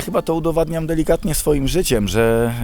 Ja chyba to udowadniam delikatnie swoim życiem, że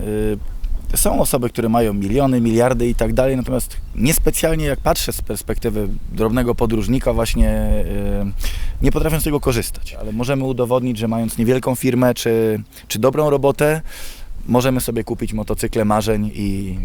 y, są osoby, które mają miliony, miliardy i tak dalej, natomiast niespecjalnie jak patrzę z perspektywy drobnego podróżnika właśnie y, nie potrafią z tego korzystać. Ale możemy udowodnić, że mając niewielką firmę czy, czy dobrą robotę, możemy sobie kupić motocykle marzeń i,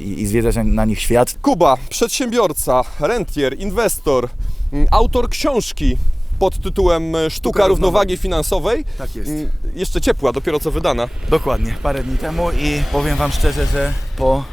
i, i zwiedzać na, na nich świat. Kuba, przedsiębiorca, rentier, inwestor, mm, autor książki pod tytułem e, Sztuka równowagi finansowej. Tak jest. Mm, Jeszcze ciepła, dopiero co wydana. Dokładnie, parę dni temu i powiem Wam szczerze, że po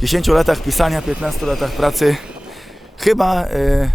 10 latach pisania, 15 latach pracy chyba y,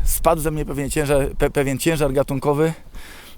spadł ze mnie pewien ciężar, pe, pewien ciężar gatunkowy.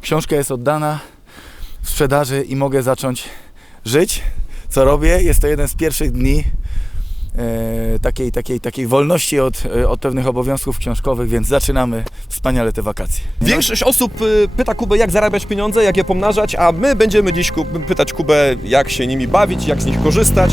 Książka jest oddana w sprzedaży i mogę zacząć żyć. Co robię? Jest to jeden z pierwszych dni e, takiej, takiej, takiej wolności od, od pewnych obowiązków książkowych, więc zaczynamy wspaniale te wakacje. Większość osób y, pyta Kubę, jak zarabiać pieniądze, jak je pomnażać, a my będziemy dziś Ku- pytać Kubę, jak się nimi bawić, jak z nich korzystać.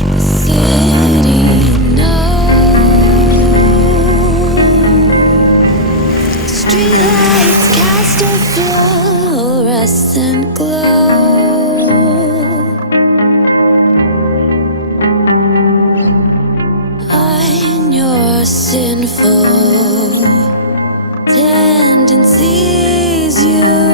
Streetlights cast a fluorescent glow.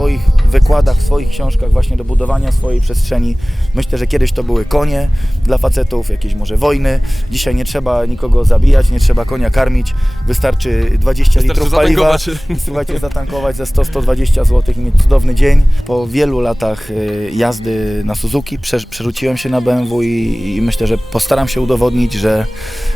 Swoich wykładach, w swoich książkach właśnie do budowania swojej przestrzeni. Myślę, że kiedyś to były konie dla facetów, jakieś może wojny. Dzisiaj nie trzeba nikogo zabijać, nie trzeba konia karmić. Wystarczy 20 litrów paliwa. zatankować. Słuchajcie, zatankować za 100-120 zł i mieć cudowny dzień. Po wielu latach y, jazdy na Suzuki prze, przerzuciłem się na BMW i, i myślę, że postaram się udowodnić, że,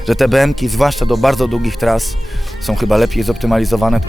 że te BMki, zwłaszcza do bardzo długich tras, są chyba lepiej zoptymalizowane.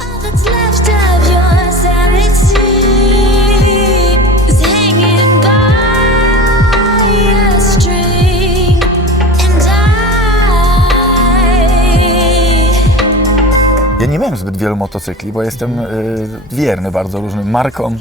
Ja nie miałem zbyt wielu motocykli, bo jestem y, wierny bardzo różnym markom. Y,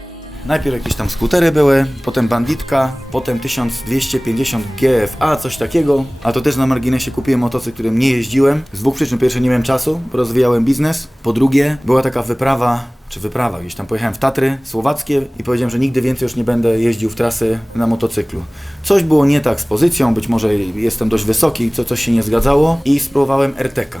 Najpierw jakieś tam skutery były, potem banditka, potem 1250 GFA, coś takiego. A to też na marginesie kupiłem motocykl, którym nie jeździłem. Z dwóch przyczyn. Po pierwsze nie miałem czasu, bo rozwijałem biznes. Po drugie była taka wyprawa, czy wyprawa, gdzieś tam pojechałem w Tatry słowackie i powiedziałem, że nigdy więcej już nie będę jeździł w trasy na motocyklu. Coś było nie tak z pozycją, być może jestem dość wysoki, co coś się nie zgadzało i spróbowałem RTK.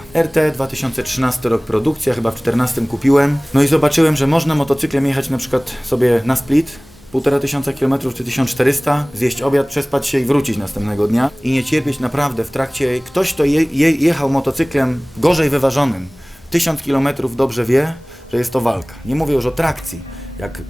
RT 2013 rok produkcja, chyba w 14 kupiłem. No i zobaczyłem, że można motocyklem jechać na przykład sobie na split, półtora tysiąca kilometrów czy 1400, zjeść obiad, przespać się i wrócić następnego dnia i nie cierpieć naprawdę w trakcie. Ktoś, kto je, je, jechał motocyklem gorzej wyważonym, 1000 kilometrów dobrze wie, że jest to walka. Nie mówię już o trakcji. Jak y,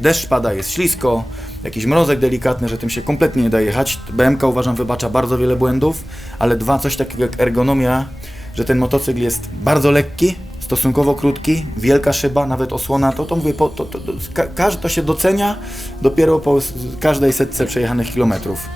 deszcz pada, jest ślisko, jakiś mrozek delikatny, że tym się kompletnie nie da jechać. BMK uważam wybacza bardzo wiele błędów, ale dwa, coś takiego jak ergonomia, że ten motocykl jest bardzo lekki, stosunkowo krótki, wielka szyba, nawet osłona, to, to mówię, to, to, to, to się docenia dopiero po każdej setce przejechanych kilometrów.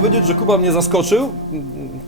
Powiedzieć, że Kuba mnie zaskoczył.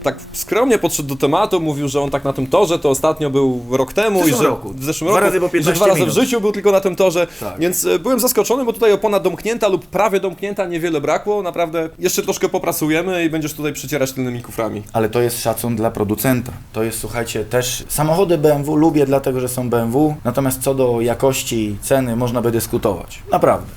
Tak skromnie podszedł do tematu, mówił, że on tak na tym torze to ostatnio był rok temu W i że roku. w zeszłym Dwa roku razy po i że 15 dwa razy w minut. życiu był tylko na tym torze. Tak. Więc e, byłem zaskoczony, bo tutaj opona domknięta lub prawie domknięta, niewiele brakło. Naprawdę jeszcze troszkę popracujemy i będziesz tutaj przycierać tylnymi kuframi. Ale to jest szacun dla producenta. To jest, słuchajcie, też samochody BMW lubię dlatego, że są BMW, natomiast co do jakości i ceny można by dyskutować. Naprawdę.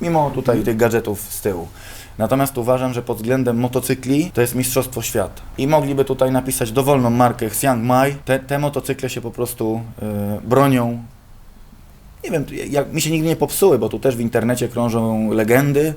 Mimo tutaj tych gadżetów z tyłu. Natomiast uważam, że pod względem motocykli to jest mistrzostwo świata. I mogliby tutaj napisać dowolną markę Xiang Mai. Te, te motocykle się po prostu e, bronią. Nie wiem, jak, mi się nigdy nie popsuły, bo tu też w internecie krążą legendy.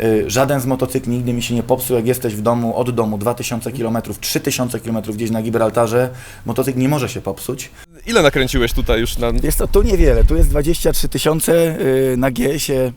Y, Żaden z motocykli nigdy mi się nie popsuł. Jak jesteś w domu, od domu 2000 km, 3000 km gdzieś na Gibraltarze, motocykl nie może się popsuć. Ile nakręciłeś tutaj już na... Jest to tu niewiele, tu jest 23 tysiące, y, na GS-ie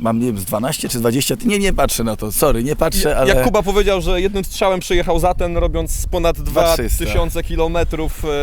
mam nie wiem, z 12 czy 20, nie, nie patrzę na to, sorry, nie patrzę, ale... Jak Kuba powiedział, że jednym strzałem przyjechał za ten, robiąc ponad 2300. 2000 km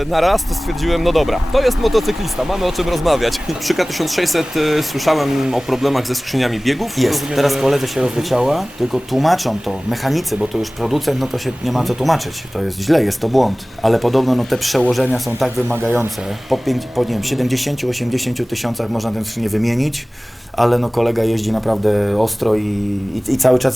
na raz, to stwierdziłem, no dobra, to jest motocyklista, mamy o czym rozmawiać. Przy K1600 y, słyszałem o problemach ze skrzyniami biegów. Jest, Rozumiem, teraz że- koledze się rozleciała, tylko tłumaczą to mechanicy, bo to już producent, no to się nie ma co tłumaczyć, to jest źle, jest to błąd. Ale podobno no, te przełożenia są tak wymagające, po, pięć, po nie wiem, 70-80 tysiącach można tę skrzynię wymienić, ale no kolega jeździ naprawdę ostro i, i, i cały czas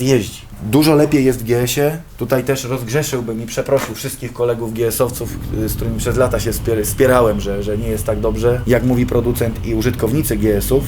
jeździ. Dużo lepiej jest w GS-ie, tutaj też rozgrzeszyłbym i przeprosił wszystkich kolegów GS-owców, y, z którymi przez lata się spier- spierałem, że, że nie jest tak dobrze, jak mówi producent i użytkownicy GS-ów,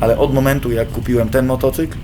ale od momentu jak kupiłem ten motocykl,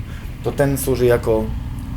to ten służy jako,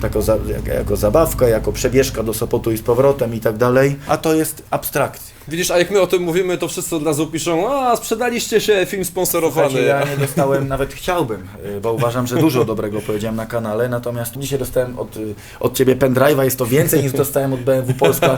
jako, za, jak- jako zabawka, jako przebieżka do Sopotu i z powrotem i tak dalej, a to jest abstrakcja. Widzisz, a jak my o tym mówimy, to wszyscy od razu piszą, a sprzedaliście się, film sponsorowany. Słuchajcie, ja nie dostałem, nawet chciałbym, y, bo uważam, że dużo dobrego powiedziałem na kanale, natomiast dzisiaj dostałem od, y, od Ciebie pendrive'a, jest to więcej niż dostałem od BMW Polska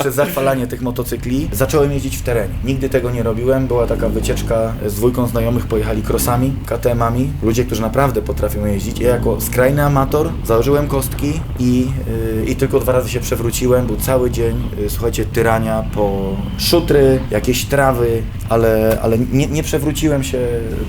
przez zachwalanie tych motocykli. Zacząłem jeździć w terenie, nigdy tego nie robiłem, była taka wycieczka z dwójką znajomych, pojechali crossami, KTM-ami, ludzie, którzy naprawdę potrafią jeździć. Ja jako skrajny amator założyłem kostki i, y, i tylko dwa razy się przewróciłem, był cały dzień, y, słuchajcie, tyrania po szutry, jakieś trawy, ale, ale nie, nie przewróciłem się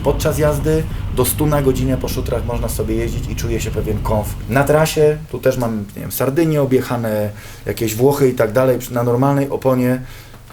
podczas jazdy. Do 100 na godzinę po szutrach można sobie jeździć i czuje się pewien komfort. Na trasie, tu też mam, nie wiem, Sardynie objechane, jakieś Włochy i tak dalej, na normalnej oponie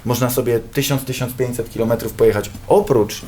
można sobie 1000-1500 km pojechać. Oprócz y,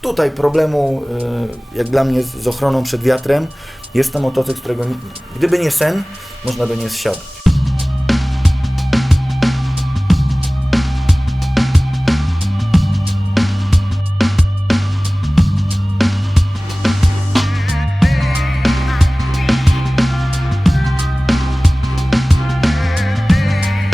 tutaj problemu, y, jak dla mnie, z, z ochroną przed wiatrem, jest to motocykl, którego gdyby nie sen, można by nie zsiadać.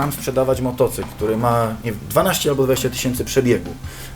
Mam sprzedawać motocykl, który ma nie, wiem, 12 albo 20 tysięcy przebiegu,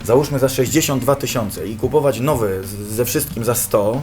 załóżmy za 62 tysiące i kupować nowy ze wszystkim za 100,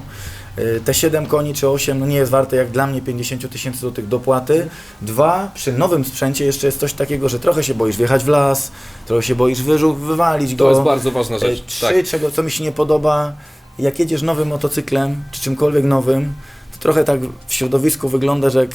y, te 7 koni czy 8 no nie jest warte jak dla mnie 50 tysięcy złotych dopłaty. Dwa, przy nowym sprzęcie jeszcze jest coś takiego, że trochę się boisz wjechać w las, trochę się boisz wyrzu- wywalić go. To jest bardzo ważna rzecz. Trzy, Tak. czego, co mi się nie podoba, jak jedziesz nowym motocyklem, czy czymkolwiek nowym, to trochę tak w środowisku wygląda, że jak,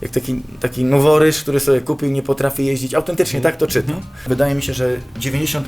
jak taki, taki noworyż, który sobie kupił, nie potrafi jeździć. Autentycznie tak to czytam. Wydaje mi się, że 95%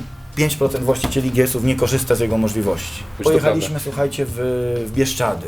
właścicieli GS-ów nie korzysta z jego możliwości. to Pojechaliśmy, słuchajcie, w, w Bieszczady.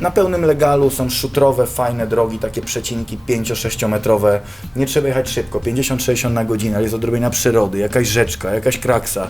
Na pełnym legalu są szutrowe, fajne drogi, takie przecinki 5-6 metrowe. Nie trzeba jechać szybko, 50-60 na godzinę, ale jest odrobina przyrody, jakaś rzeczka, jakaś kraksa.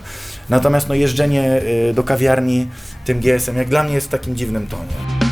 Natomiast no, jeżdżenie y, do kawiarni tym GS-em, jak dla mnie jest w takim dziwnym tonie.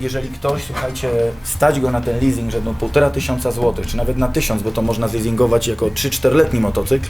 Jeżeli ktoś, słuchajcie, stać go na ten leasing, że no półtora tysiąca złotych, czy nawet na tysiąc, bo to można zleasingować jako 3-4-letni motocykl,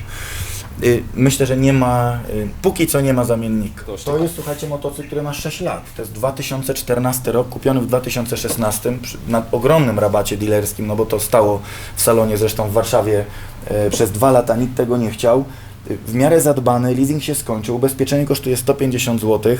y, myślę, że nie ma, y, póki co nie ma zamiennika. To jest, słuchajcie, motocykl, który ma 6 lat. To jest 2014 rok, kupiony w 2016 przy- na ogromnym rabacie dealerskim, no bo to stało w salonie zresztą w Warszawie e, przez dwa lata, nikt tego nie chciał. Y, W miarę zadbany, leasing się skończył, ubezpieczenie kosztuje 150 zł.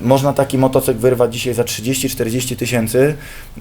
Można taki motocykl wyrwać dzisiaj za 30-40 tysięcy.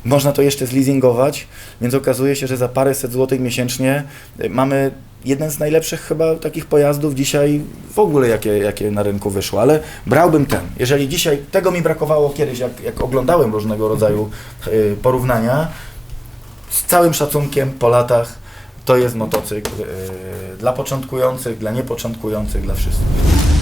Można to jeszcze zleasingować, więc okazuje się, że za paręset złotych miesięcznie y, mamy jeden z najlepszych chyba takich pojazdów dzisiaj w ogóle, jakie, jakie na rynku wyszło, ale brałbym ten. Jeżeli dzisiaj, tego mi brakowało kiedyś, jak, jak oglądałem różnego rodzaju y, porównania, z całym szacunkiem po latach, to jest motocykl y, dla początkujących, dla niepoczątkujących, dla wszystkich.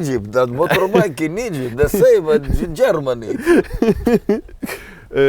Egypt, that motorbike in Egypt, the same as in Germany.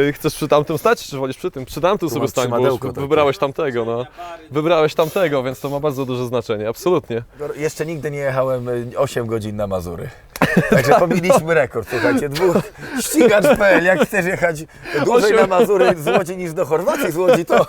Y, Chcesz przy tamtym stać, czy wolisz przy tym? Przy tamtym sobie stań, bo już wybrałeś tamtego, no. Wybrałeś tamtego, więc to ma bardzo duże znaczenie, absolutnie. Jeszcze nigdy nie jechałem y, 8 godzin na Mazury. Także pobiliśmy rekord, słuchajcie, dwóch ścigacz.pl, jak chcesz jechać dłużej Osiem. na Mazury z Łodzi niż do Chorwacji z Łodzi, to,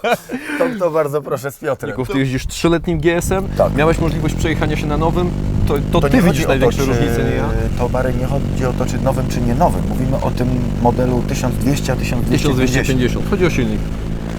to, to bardzo proszę z Piotrem. Ty jeździsz trzyletnim GS-em, Tak. miałeś możliwość przejechania się na nowym. To, to, To ty widzisz największe to, czy różnice, nie ja? To Bary nie chodzi o to, czy nowym, czy nie nowym. Mówimy o tym modelu 1200, a 1250. 1250. Chodzi o silnik.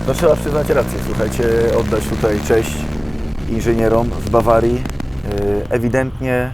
No trzeba przyznać rację, słuchajcie, oddać tutaj cześć inżynierom z Bawarii. Yy, Ewidentnie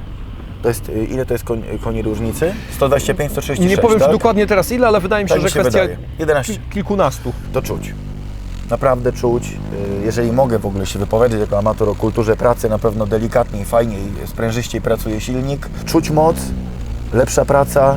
to jest, yy, ile to jest koni, koni różnicy? 125, 136, Nie powiem tak? Dokładnie teraz ile, ale wydaje mi się, Tak mi że się kwestia wydaje. 11. ki- kilkunastu. To czuć. Naprawdę czuć. Yy, Jeżeli mogę w ogóle się wypowiedzieć jako amator o kulturze pracy, na pewno delikatniej, fajniej, sprężyściej pracuje silnik. Czuć moc, lepsza praca.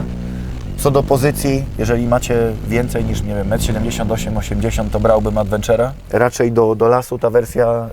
Co do pozycji, jeżeli macie więcej niż, nie wiem, 1,78 m, 80 to brałbym Adventure'a. Raczej do, do lasu ta wersja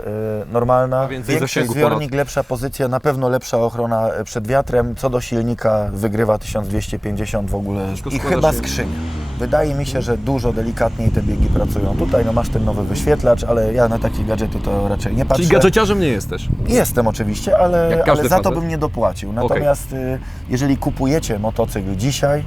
y, normalna. Więcej Większy zasięgu zbiornik, lepsza pozycja, na pewno lepsza ochrona y, przed wiatrem. Co do silnika, wygrywa 1250 w ogóle. I chyba że- skrzynia. Wydaje mi się, że dużo delikatniej te biegi pracują. Tutaj no masz ten nowy wyświetlacz, ale ja na takie gadżety to raczej nie patrzę. Czyli gadżeciarzem nie jesteś. Jestem oczywiście, ale, Jak każdy ale za to facet. bym nie dopłacił. Natomiast y, jeżeli kupujecie motocykl dzisiaj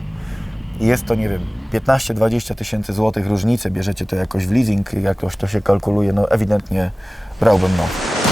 jest to, nie wiem, 15-20 tysięcy złotych różnicy, bierzecie to jakoś w leasing, jakoś to się kalkuluje, no ewidentnie brałbym nowy.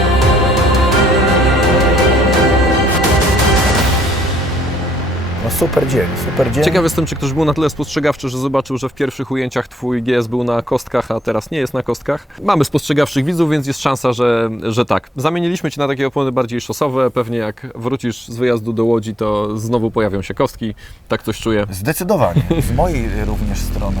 Super dzień, super dzień. Ciekaw jestem, czy ktoś był na tyle spostrzegawczy, że zobaczył, że w pierwszych ujęciach Twój GS był na kostkach, a teraz nie jest na kostkach. Mamy spostrzegawczych widzów, więc jest szansa, że, że tak. Zamieniliśmy Ci na takie opony bardziej szosowe. Pewnie jak wrócisz z wyjazdu do Łodzi, to znowu pojawią się kostki. Tak coś czuję. Zdecydowanie. Z mojej również strony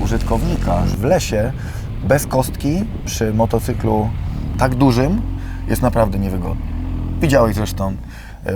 y, użytkownika w lesie bez kostki przy motocyklu tak dużym jest naprawdę niewygodnie. Widziałeś zresztą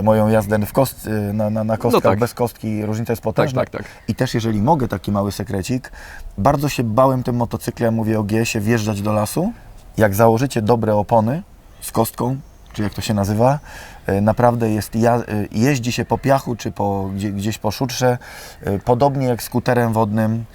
moją jazdę w kost, y, na, na, na kostkach No tak. bez kostki, różnica jest Tak, potężna. tak, tak. I też jeżeli mogę taki mały sekrecik, bardzo się bałem tym motocyklem, mówię o GS-ie, wjeżdżać do lasu. Jak założycie dobre opony z kostką, czy jak to się nazywa, e, naprawdę jest, e, jeździ się po piachu, czy po, gdzie, gdzieś po szutrze, e, podobnie jak skuterem wodnym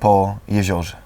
po jeziorze.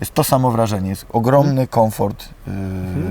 Jest to samo wrażenie, jest ogromny komfort yy,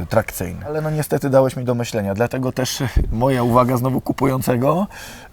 trakcyjny. Ale no niestety dałeś mi do myślenia, dlatego też moja uwaga znowu kupującego,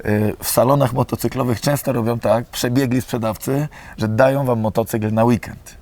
yy, w salonach motocyklowych często robią tak, przebiegli sprzedawcy, że dają Wam motocykl na weekend.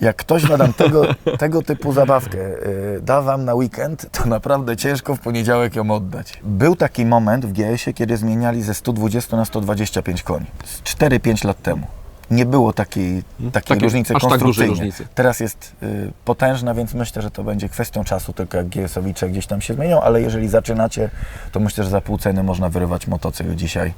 Jak ktoś ma nam tego, tego typu zabawkę, yy, da Wam na weekend, to naprawdę ciężko w poniedziałek ją oddać. Był taki moment w GS-ie, kiedy zmieniali ze 120 na 125 koni. Z 4-5 lat temu. Nie było takiej, takiej Takiej- różnicy aż tak konstrukcyjnej. różnicy. Teraz jest y, potężna, więc myślę, że to będzie kwestią czasu, tylko jak GS-owicze gdzieś tam się zmienią, ale jeżeli zaczynacie, to myślę, że za pół ceny można wyrywać motocykl dzisiaj,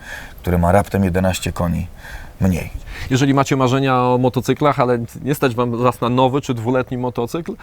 który ma raptem 11 koni mniej. Jeżeli macie marzenia o motocyklach, ale nie stać Wam zaraz na nowy czy dwuletni motocykl,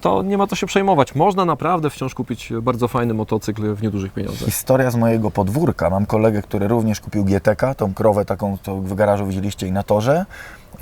to nie ma co się przejmować. Można naprawdę wciąż kupić bardzo fajny motocykl w niedużych pieniądzach. Historia z mojego podwórka. Mam kolegę, który również kupił GTK, tą krowę taką, co w garażu widzieliście i na torze.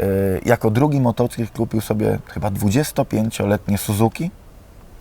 Y, jako drugi motocykl kupił sobie chyba 25-letnie Suzuki.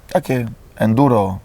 Takie enduro,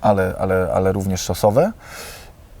ale, ale, ale również szosowe.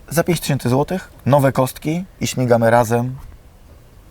Za 5000 zł, nowe kostki i śmigamy razem.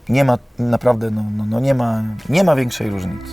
Nie ma naprawdę, no, no, no nie, ma, nie ma większej różnicy.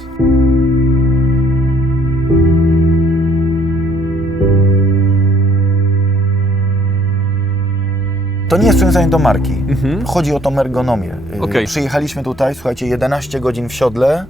To nie jest przywiązanie do marki. Chodzi o tą ergonomię. Y, Okej. Przyjechaliśmy tutaj, słuchajcie, 11 godzin w siodle.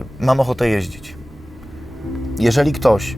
Y, Mam ochotę jeździć. Jeżeli ktoś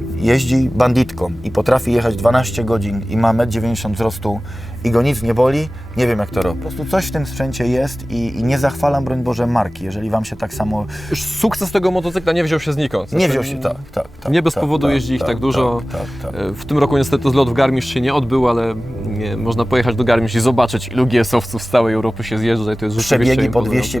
jeździ banditką i potrafi jechać 12 godzin i ma 1,90 m wzrostu i go nic nie boli, nie wiem jak to robi. Po prostu coś w tym sprzęcie jest i, i nie zachwalam, broń Boże, marki. Jeżeli Wam się tak samo... Już sukces tego motocykla nie wziął się znikąd. Nie Znaczy, wziął się, tak, tak. tak Nie bez tak, powodu tak, jeździ ich tak, tak dużo. Tak, tak. E, W tym roku niestety zlot w Garmisch się nie odbył, ale nie, można pojechać do Garmisch i zobaczyć, ilu GS-owców z całej Europy się zjeżdża i to jest Przebiegi po imponujące.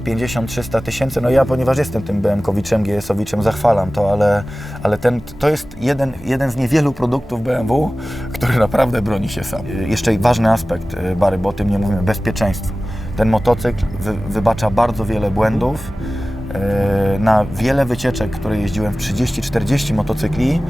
250-300 tysięcy. No ja, ponieważ jestem tym BM-kowiczem, GS-owiczem, zachwalam to, ale, ale ten, to jest jeden, jeden z niewielu produktów BMW, który naprawdę broni się sam. Jeszcze ważny aspekt, y, Bary, bo o tym nie mówimy, bezpieczeństwo. Ten motocykl wy, wybacza bardzo wiele błędów. Y, Na wiele wycieczek, które jeździłem w 30-40 motocykli,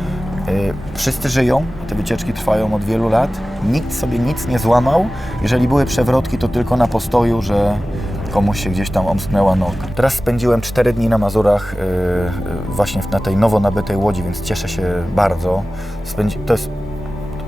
y, wszyscy żyją, te wycieczki trwają od wielu lat. Nikt sobie nic nie złamał. Jeżeli były przewrotki, to tylko na postoju, że komuś się gdzieś tam omsknęła noga. Teraz spędziłem 4 dni na Mazurach, y, właśnie na tej nowo nabytej łodzi, więc cieszę się bardzo. To jest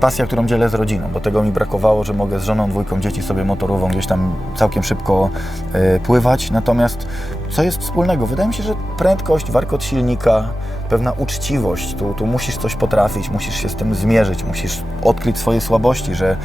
pasja, którą dzielę z rodziną, bo tego mi brakowało, że mogę z żoną, dwójką dzieci sobie motorową gdzieś tam całkiem szybko e, pływać. Natomiast co jest wspólnego? Wydaje mi się, że prędkość, warkot silnika, pewna uczciwość. Tu, tu musisz coś potrafić, musisz się z tym zmierzyć, musisz odkryć swoje słabości, że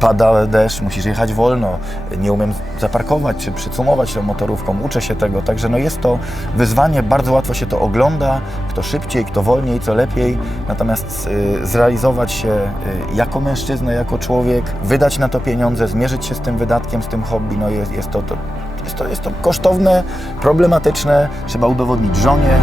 pada deszcz, musisz jechać wolno, nie umiem zaparkować czy przycumować tą motorówką, uczę się tego, także no jest to wyzwanie, bardzo łatwo się to ogląda, kto szybciej, kto wolniej, co lepiej, natomiast y, zrealizować się y, jako mężczyzna, jako człowiek, wydać na to pieniądze, zmierzyć się z tym wydatkiem, z tym hobby, no jest, jest, to, to, jest, to, jest to kosztowne, problematyczne, trzeba udowodnić żonie.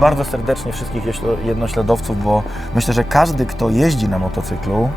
Bardzo serdecznie wszystkich jednośladowców, bo myślę, że każdy, kto jeździ na motocyklu,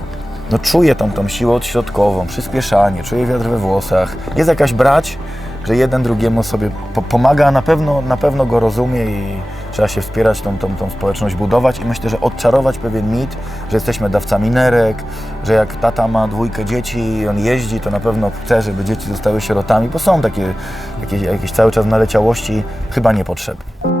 no czuje tą, tą siłę odśrodkową, przyspieszanie, czuje wiatr we włosach. Jest jakaś brać, że jeden drugiemu sobie po- pomaga, a na pewno, na pewno go rozumie i trzeba się wspierać, tą, tą, tą społeczność budować i myślę, że odczarować pewien mit, że jesteśmy dawcami nerek, że jak tata ma dwójkę dzieci i on jeździ, to na pewno chce, żeby dzieci zostały sierotami, bo są takie jakieś, jakieś cały czas naleciałości, chyba niepotrzebne.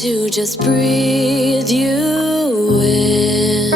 To just breathe you in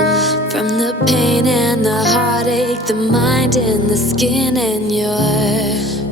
from the pain and the heartache, the mind and the skin, and your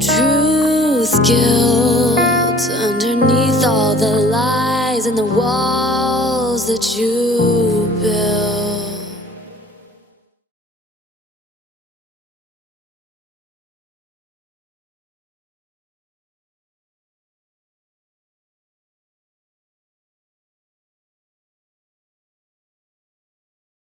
truth guilt underneath all the lies and the walls that you.